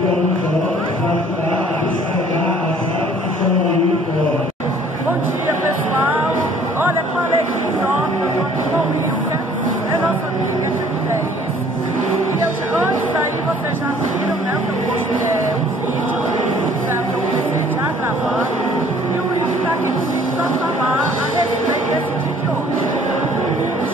中和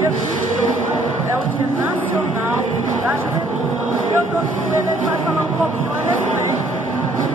dia 21 é o Dia Nacional da Juventude. Eu estou aqui com ele, ele vai falar um pouquinho a respeito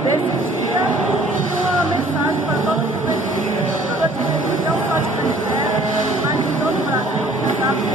desse dia e uma mensagem para toda a juventude. Toda a juventude não só de Canindé, mas de todo o Brasil, sabe?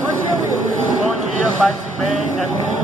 Bom dia, Will. Bom dia, paz e bem.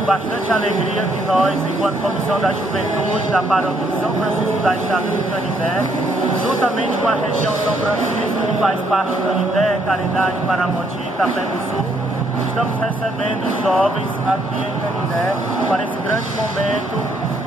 Bastante alegria que nós, enquanto Comissão da Juventude da Paróquia de São Francisco da Estrada do Canindé, juntamente com a região São Francisco, que faz parte do Canindé, Caridade, Paramoti e Itapé do Sul, estamos recebendo os jovens aqui em Canindé para esse grande momento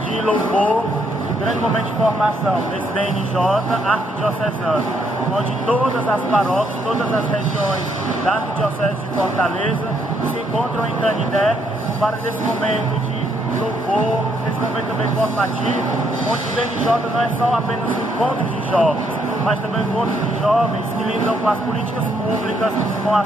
de louvor, grande momento de formação desse DNJ arquidiocesano, onde todas as paróquias, todas as regiões da Arquidiocese de Fortaleza se encontram em Canindé para esse momento de louvor, esse momento também formativo, onde o DNJ não é só apenas um encontro de jovens, mas também um encontro de jovens que lidam com as políticas públicas, com a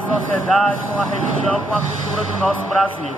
sociedade, com a religião, com a cultura do nosso Brasil.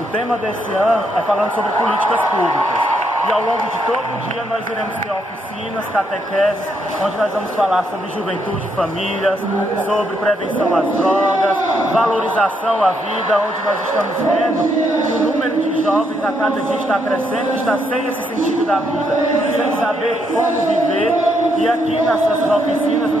O tema desse ano é falando sobre políticas públicas. E ao longo de todo o dia nós iremos ter oficinas, catequeses, onde nós vamos falar sobre juventude e famílias, sobre prevenção às drogas, valorização à vida, onde nós estamos vendo que o número de jovens a cada dia está crescendo, está sem esse sentido da vida, sem saber como viver. E aqui nessas oficinas do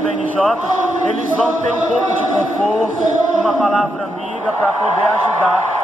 DNJ, eles vão ter um pouco de conforto, uma palavra amiga para poder ajudar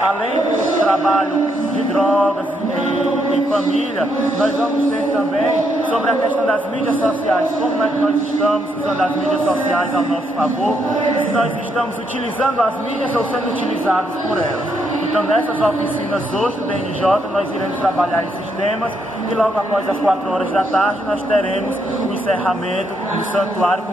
além do trabalho de drogas e, e, família, nós vamos ter também sobre a questão das mídias sociais, como é que nós estamos usando as mídias sociais ao nosso favor, se nós estamos utilizando as mídias ou sendo utilizados por elas. Então, nessas oficinas hoje do DNJ, nós iremos trabalhar esses temas e logo após as 4 horas da tarde nós teremos o encerramento do santuário com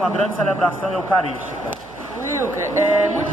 uma grande celebração eucarística. Wilker, é muito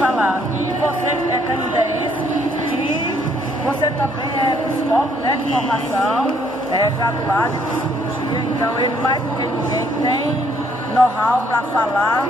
falar. Você é canidense e você também é psicólogo né, de formação, é graduado em psicologia, então ele mais do que ninguém tem know-how para falar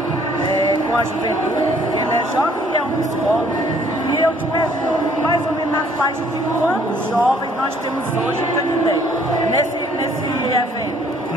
é, com a juventude, ele é jovem e é um psicólogo. E eu te pergunto, mais ou menos na faixa de quantos jovens nós temos hoje em Canindé, nesse?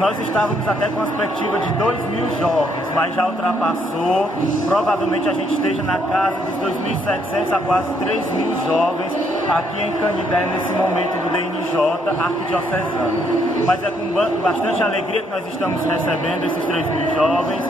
Nós estávamos até com a perspectiva de 2 mil jovens, mas já ultrapassou. Provavelmente a gente esteja na casa dos 2.700 a quase 3 mil jovens aqui em Canidé nesse momento do DNJ arquidiocesano. Mas é com bastante alegria que nós estamos recebendo esses 3 mil jovens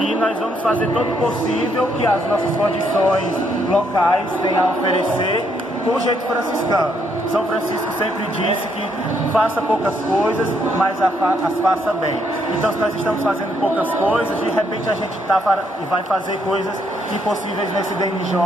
e nós vamos fazer todo o possível que as nossas condições locais tenham a oferecer com o jeito franciscano. São Francisco sempre disse que faça poucas coisas, mas as faça bem. Então, se nós estamos fazendo poucas coisas, de repente a gente tá e vai fazer coisas impossíveis nesse DNJ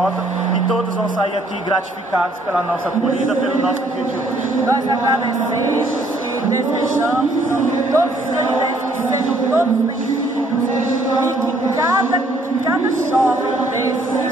e todos vão sair aqui gratificados pela nossa acolhida, pelo nosso dia de hoje. Nós agradecemos e desejamos que todos os candidatos que sejam todos bem-vindos e que cada, que cada jovem desse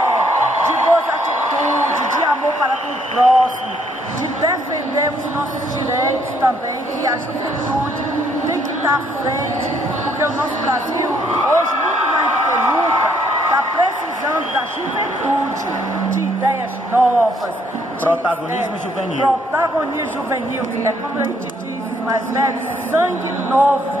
também, que a juventude tem que estar à frente, porque o nosso Brasil, hoje, muito mais do que nunca, está precisando da juventude, de ideias novas. de- Protagonismo é, juvenil. Protagonismo juvenil, é como a gente diz, mais velhos, sangue novo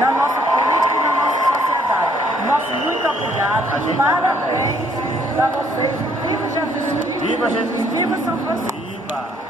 na nossa política e na nossa sociedade. Nosso muito obrigado, gente parabéns para vocês. Viva Jesus Cristo! Viva Jesus! Viva São Francisco! Viva!